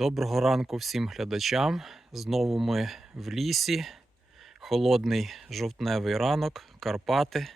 Доброго ранку всім глядачам. Знову ми в лісі. Холодний жовтневий ранок, Карпати.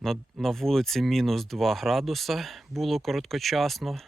На, на вулиці мінус 2 градуса було короткочасно.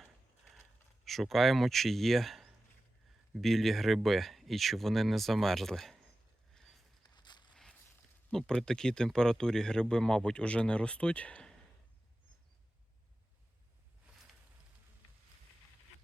Шукаємо, чи є білі гриби і чи вони не замерзли. Ну, при такій температурі гриби, мабуть, уже не ростуть.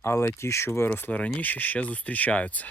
Але ті, що виросли раніше, ще зустрічаються.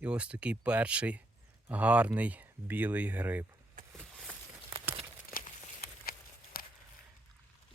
І ось такий перший гарний білий гриб.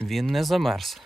Він не замерз.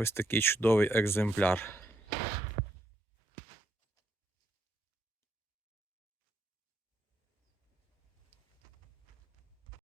Ось такий чудовий екземпляр.